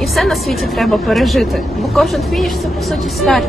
І все на світі треба пережити, бо кожен фініш це по суті старт.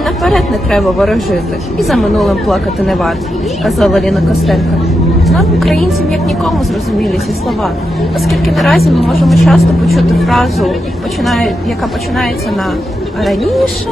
І наперед не треба ворожити, і за минулим плакати не варто, казала Ліна Костенко. Нам, українцям, як нікому зрозумілі ці слова, оскільки наразі ми можемо часто почути фразу, починає, яка починається на раніше,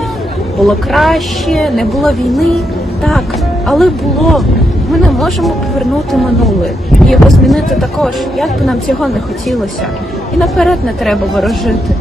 було краще, не було війни. Так, але було. Ми не можемо повернути минуле і його змінити також, як би нам цього не хотілося. І наперед не треба ворожити.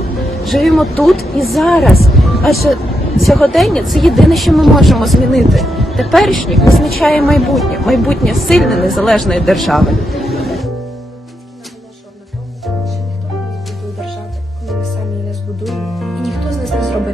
Живімо тут і зараз, адже сьогодення це єдине, що ми можемо змінити. Теперішнє визначає майбутнє, майбутнє сильної незалежної держави.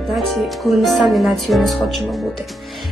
Нації, коли ми самі нацією не схочемо бути.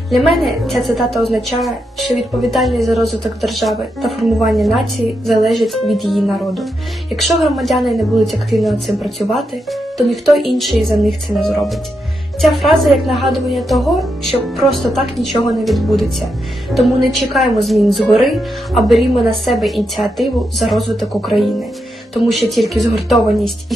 Для мене ця цитата означає, що відповідальність за розвиток держави та формування нації залежить від її народу. Якщо громадяни не будуть активно над цим працювати, то ніхто інший за них це не зробить. Ця фраза як нагадування того, що просто так нічого не відбудеться. Тому не чекаємо змін згори, а берімо на себе ініціативу за розвиток України, тому що тільки згуртованість і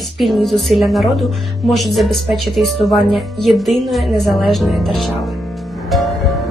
спільні зусилля народу можуть забезпечити існування єдиної незалежної держави.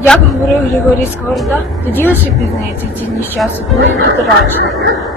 Як говорив Григорій Сковорода, тоді лише пізнається цінність часу, коли втрачено.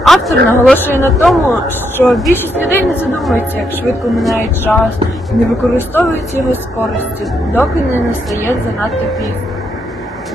Автор наголошує на тому, що більшість людей не задумується, як швидко минає час і не використовують його з доки не настає занадто пізно.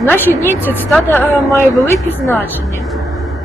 В наші дні ця цитата е, має велике значення,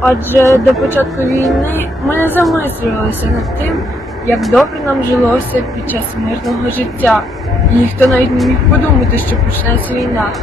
адже до початку війни ми не замислювалися над тим, як добре нам жилося під час мирного життя, і ніхто навіть не міг подумати, що почнеться війна.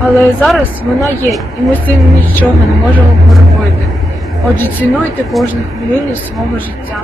Але зараз вона є, і ми з цим нічого не можемо поробити. Отже, цінуйте кожну хвилину свого життя.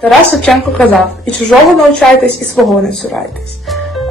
Тарас Шевченко казав: і чужого навчайтесь, і свого не цурайтесь.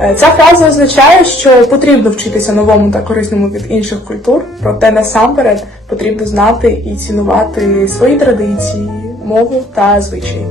Е, Ця фраза означає, що потрібно вчитися новому та корисному від інших культур, проте насамперед потрібно знати і цінувати свої традиції, мову та звичаї.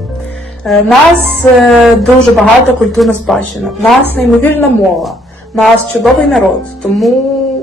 Е, нас е, дуже багата культурна спадщина, нас неймовірна мова, нас чудовий народ, тому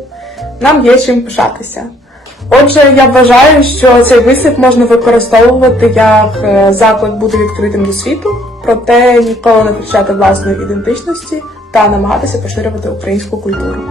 нам є чим пишатися. Отже, я вважаю, що цей вислів можна використовувати як заклик бути відкритим до світу, проте ніколи не втрачати власної ідентичності та намагатися поширювати українську культуру.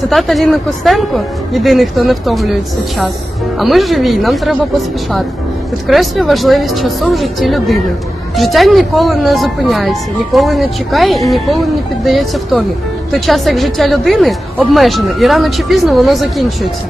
Цитата Ліни Костенко єдиний, хто не втомлюється час. А ми живі, нам треба поспішати. Підкреслює важливість часу в житті людини. Життя ніколи не зупиняється, ніколи не чекає і ніколи не піддається втомі. Той час, як життя людини обмежене і рано чи пізно воно закінчується.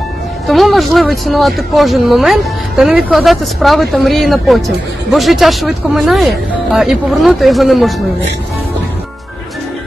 Тому важливо цінувати кожен момент та не відкладати справи та мрії на потім, бо життя швидко минає, і повернути його неможливо.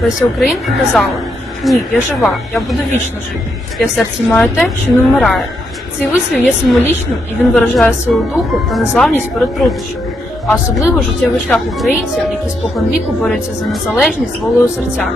Леся Українка казала: Ні, я жива, я буду вічно жити. Я в серці маю те, що не вмирає. Цей вислів є символічним і він виражає силу духу та незламність перед труднощами, а особливо життєвий шлях українців, які спокон віку борються за незалежність з волею серця.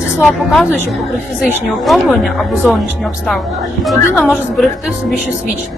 Ці слова показують, що попри фізичні випробування або зовнішні обставини, людина може зберегти в собі щось вічне.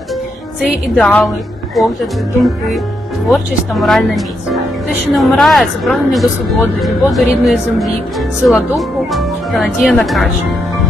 Це ідеали, погляди, думки, творчість та моральна міць. Те, що не вмирає, це прагнення до свободи, любов до рідної землі, сила духу та надія на краще.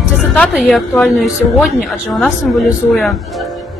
Ця цитата є актуальною сьогодні, адже вона символізує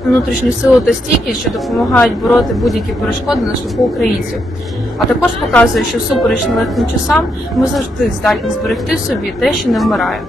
внутрішню силу та стійкість, що допомагають бороти будь-які перешкоди на шляху українців. А також показує, що всупереч нелегким часам ми завжди здатні зберегти собі те, що не вмирає.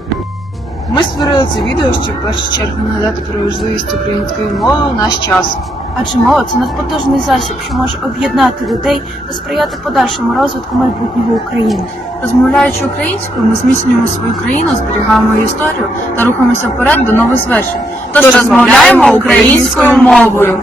Ми створили це відео, щоб в першу чергу нагадати про важливість української мови в наш час. Адже мова це надпотужний засіб, що може об'єднати людей та сприяти подальшому розвитку майбутнього України. Розмовляючи українською, ми зміцнюємо свою країну, зберігаємо її історію та рухаємося вперед до нових звершень. Тож розмовляємо українською мовою.